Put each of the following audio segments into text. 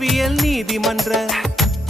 அறிவியல் நீதிமன்ற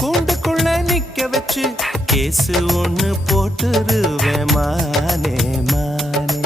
கூண்டுக்குள்ள நிக்க வச்சு கேசு ஒண்ணு போட்டுருவேன். மானே மானே.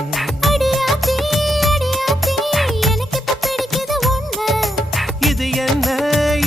இது என்ன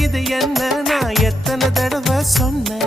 இது என்ன? நான் எத்தனை தடவை சொன்னேன்?